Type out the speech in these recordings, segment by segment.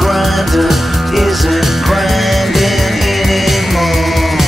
grinder isn't grinding anymore.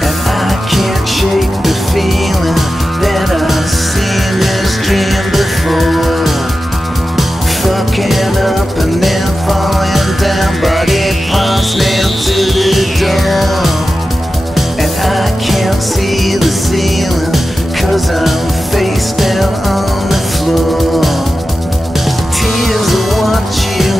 And I can't shake the feeling that I've seen this dream before. Fucking up and then falling.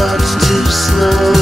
Much too slow.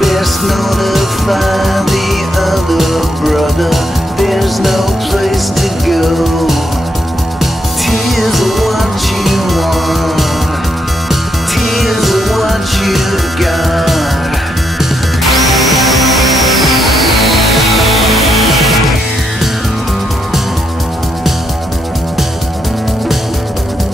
Best notify the other brother. There's no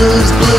blues, blues.